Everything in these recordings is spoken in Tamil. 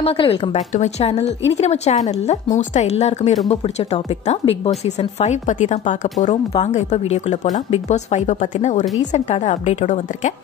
ஹாய் மக்கள். Welcome back to my channel இன்னைக்கு நம்ம சேனலில் மோஸ்ட்டாக எல்லாருக்குமே ரொம்ப பிடிச்ச டாபிக் தான் பிக் பாஸ் சீசன் ஃபைவ் பற்றி தான் பார்க்க போகிறோம் வாங்க இப்போ வீடியோக்குள்ளே போகலாம் பிக் பாஸ் ஃபைவை பற்றின ஒரு ரீசெண்டான அப்டேட்டோட வந்திருக்கேன்.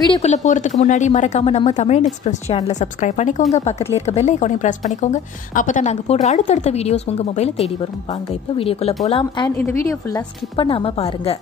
வீடியோக்குள்ளே போகிறதுக்கு முன்னாடி மறக்காமல் நம்ம தமிழன் எக்ஸ்பிரஸ் சேனலை சப்ஸ்கிரைப் பண்ணிக்கோங்க. பக்கத்தில் இருக்க பெல் ஐக்கானையும் ப்ரெஸ் பண்ணிக்கோங்க. அப்போ தான் நாங்கள் போடுற அடுத்தடுத்த வீடியோஸ் உங்கள் மொபைலில் தேடி வரும். வாங்க இப்போ வீடியோக்குள்ளே போகலாம் அண்ட் இந்த வீடியோ ஃபுல்லாக ஸ்கிப் பண்ணாமல் பாருங்கள்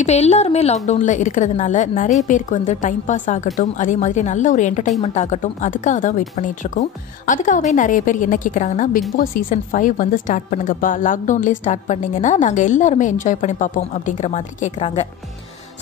இப்போ எல்லாருமே லாக்டவுனில் இருக்கிறதுனால நிறைய பேருக்கு வந்து டைம் பாஸ் ஆகட்டும் அதே மாதிரி நல்ல ஒரு என்டர்டைன்மெண்ட் ஆகட்டும் அதுக்காக தான் வெயிட் பண்ணிகிட்ருக்கோம் அதுக்காகவே நிறைய பேர் என்ன கேட்குறாங்கன்னா பிக் பாஸ் சீசன் ஃபைவ் வந்து ஸ்டார்ட் பண்ணுங்கப்பா. லாக்டவுன்லேயே ஸ்டார்ட் பண்ணிங்கன்னா நாங்கள் எல்லாருமே என்ஜாய் பண்ணி பார்ப்போம் அப்படிங்கிற மாதிரி கேட்குறாங்க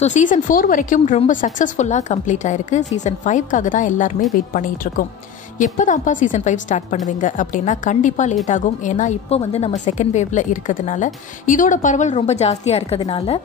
ஸோ சீசன் ஃபோர் வரைக்கும் ரொம்ப சக்ஸஸ்ஃபுல்லாக கம்ப்ளீட் ஆயிருக்கு. சீசன் ஃபைவ்க்காக தான் எல்லாருமே வெயிட் பண்ணிகிட்ருக்கோம் எப்போ தான்ப்பா சீசன் ஃபைவ் ஸ்டார்ட் பண்ணுவீங்க? அப்படின்னா கண்டிப்பாக லேட் ஆகும். ஏன்னா இப்போ வந்து நம்ம செகண்ட் வேவ்ல இருக்கிறதுனால இதோட பரவல் ரொம்ப ஜாஸ்தியாக இருக்கிறதுனால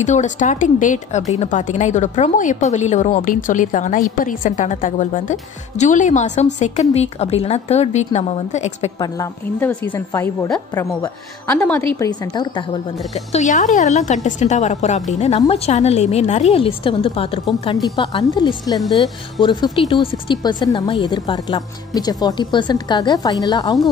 இதோட ஸ்டார்டிங் டேட் அப்படின்னு பார்த்தீங்கன்னா இதோட ப்ரொமோ எப்போ வெளியில் வரும் அப்படின்னு சொல்லியிருக்காங்கன்னா இப்போ ரீசெண்டான தகவல் வந்து ஜூலை மாதம் செகண்ட் வீக் அப்படி இல்லைனா தேர்ட் வீக் நம்ம வந்து எக்ஸ்பெக்ட் பண்ணலாம். இந்த சீசன் ஃபைவோட ப்ரமோவை அந்த மாதிரி இப்போ ரீசெண்டாக ஒரு தகவல் வந்திருக்கு. ஸோ யார் யாரெல்லாம் கண்டெஸ்டண்ட்டாக வரப்போகிறா அப்படின்னு நம்ம சேனல்லையுமே நிறைய லிஸ்ட்டை வந்து பார்த்துருப்போம் கண்டிப்பாக அந்த லிஸ்ட்லேருந்து ஒரு ஃபிஃப்டி டு சிக்ஸ்டி பர்சன்ட் நம்ம எதிர்பார்க்கலாம். மிச்சம் ஃபார்ட்டி பர்சன்ட்காக ஃபைனலாக அவங்க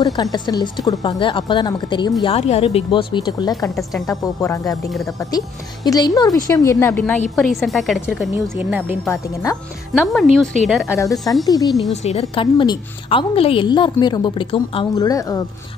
ஒரு கண்டஸ்டன்ட் லிஸ்ட் கொடுப்பாங்க. அப்போ தான் நமக்கு தெரியும் யார் யார் பிக் பாஸ் வீட்டுக்குள்ளே கண்டஸ்டண்ட்டாக போக போகிறாங்க அப்படிங்கிறத பற்றி இதில் இன்னொரு விஷயம் என்ன அப்படின்னா இப்போ ரீசெண்டாக கிடைச்சிருக்க நியூஸ் என்ன அப்படின்னு பார்த்தீங்கன்னா நம்ம நியூஸ் ரீடர் அதாவது Sun TV news reader Kanmani அவங்கள எல்லாருக்குமே ரொம்ப பிடிக்கும். அவங்களோட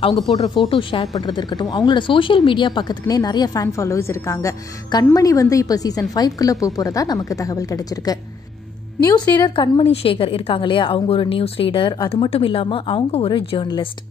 அவங்க போடுற ஃபோட்டோ ஷேர் பண்ணுறது இருக்கட்டும் அவங்களோட சோஷியல் மீடியா பக்கத்துக்குனே நிறைய ஃபேன் ஃபாலோவர்ஸ் இருக்காங்க. கண்மணி வந்து இப்போ சீசன் ஃபைவ்க்குள்ளே போக போகிறதா நமக்கு தகவல் கிடைச்சிருக்கு. நியூஸ் ரீடர் கண்மணி சேகர் இருக்காங்க இல்லையா? அவங்க ஒரு நியூஸ் ரீடர் அது மட்டும் இல்லாமல் அவங்க ஒரு ஜேர்னலிஸ்ட்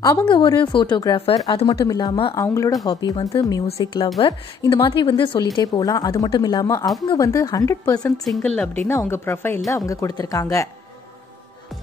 அவங்க ஒரு ஃபோட்டோகிராஃபர் அது மட்டும் இல்லாமல் அவங்களோட ஹாபி வந்து மியூசிக் லவர் இந்த மாதிரி வந்து சொல்லிட்டே போகலாம் அது மட்டும் இல்லாமல் அவங்க வந்து ஹண்ட்ரட் பர்சன்ட் சிங்கிள் அப்படின்னு அவங்க ப்ரொஃபைலில் அவங்க கொடுத்துருக்காங்க.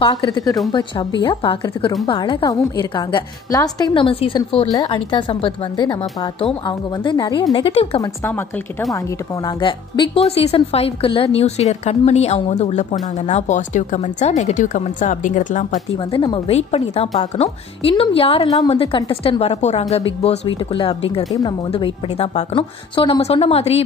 பார்க்கறதுக்கு ரொம்ப சப்பியா பார்க்கறதுக்கு ரொம்ப அழகாகவும் இருக்காங்க. லாஸ்ட் டைம் நம்ம சீசன் ஃபோர்ல அனிதா சம்பத் வந்து நம்ம பார்த்தோம். அவங்க வந்து நிறைய நெகட்டிவ் கமெண்ட்ஸ் தான் மக்கள் கிட்ட வாங்கிட்டு போனாங்க. பிக் பாஸ் சீசன் ஃபைவ்க்குள்ள நியூஸ் ரீடர் கண்மணி அவங்க வந்து உள்ள போனாங்கன்னா பாசிட்டிவ் கமெண்ட்ஸா நெகட்டிவ் கமெண்ட்ஸா அப்படிங்கறதெல்லாம் பத்தி வந்து நம்ம வெயிட் பண்ணி தான் பார்க்கணும். இன்னும் யாரெல்லாம் வந்து கண்டஸ்டன்ட் வரப்போறாங்க பிக் பாஸ் வீட்டுக்குள்ள அப்படிங்கறதையும் நம்ம வந்து வெயிட் பண்ணி தான் பார்க்கணும். ஸோ நம்ம சொன்ன மாதிரி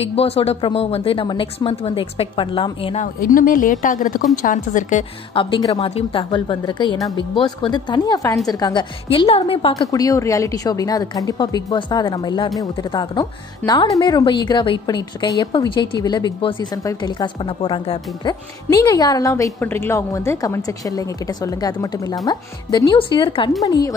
பிக் பாஸோட ப்ரமோ வந்து நம்ம நெக்ஸ்ட் மந்த் வந்து எக்ஸ்பெக்ட் பண்ணலாம். ஏன்னா இன்னுமே லேட் ஆகிறதுக்கும் சான்சஸ் இருக்கு அப்படிங்கிற மாதிரி மாதிரியும் தகவல் வந்திருக்கு. ஏன்னா பிக் பாஸ்க்கு வந்து தனியாக ஃபேன்ஸ் இருக்காங்க. எல்லாருமே பார்க்கக்கூடிய ஒரு ரியாலிட்டி ஷோ அப்படின்னா அது கண்டிப்பாக பிக் பாஸ் தான். அதை நம்ம எல்லாருமே ஒத்துட்டு தான் ஆகணும். நானுமே ரொம்ப ஈகராக வெயிட் பண்ணிட்டு இருக்கேன். எப்போ விஜய் டிவியில் Bigg Boss season five telecast பண்ண போகிறாங்க அப்படின்ட்டு. நீங்கள் யாரெல்லாம் வெயிட் பண்ணுறீங்களோ அவங்க வந்து கமெண்ட் செக்ஷனில் எங்கள் கிட்ட சொல்லுங்கள் அது மட்டும் இல்லாமல் இந்த நியூஸ் ரீடர் கண்மணி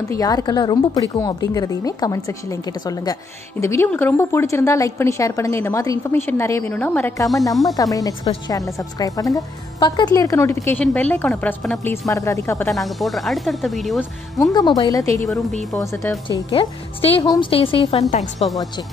வந்து யாருக்கெல்லாம் ரொம்ப பிடிக்கும் அப்படிங்கிறதையுமே கமெண்ட் செக்ஷனில் எங்கிட்ட சொல்லுங்கள் இந்த வீடியோ உங்களுக்கு ரொம்ப பிடிச்சிருந்தா லைக் பண்ணி ஷேர் பண்ணுங்கள் இந்த மாதிரி இன்ஃபர்மேஷன் நிறைய வேணும்னா மறக்காமல் நம்ம தமிழ் எக்ஸ்பிரஸ் சேனலை சப்ஸ்கிரைப் பண்ணுங்கள் பக்கத்தில் இருக்க நோட்டிஃபிகேஷன் பெல் ஐக்கானை ப்ரெஸ் பண்ண ப்ளீஸ் மறந்துடாதீங்க. அப்போ தான் நாங்கள் போடுற அடுத்தடுத்த வீடியோஸ் உங்கள் மொபைலில் தேடி வரும். Be positive take care stay home stay safe and thanks for வாட்சிங்